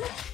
Yeah.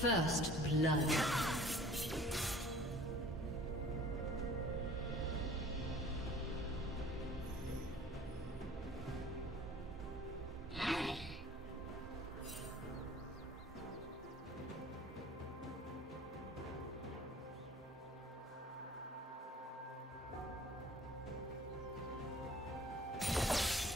First blood.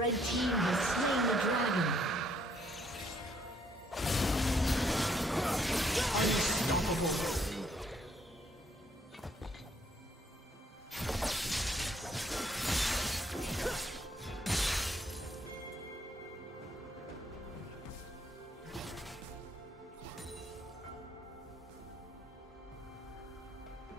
Red team has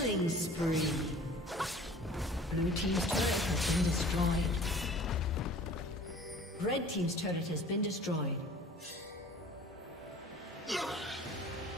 Killing spree. Blue Team's turret has been destroyed. Red Team's turret has been destroyed.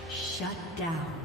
Shut down.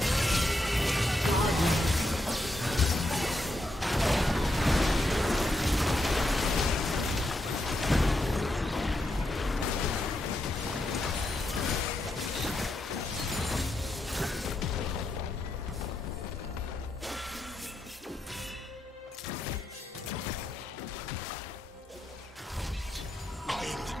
mind.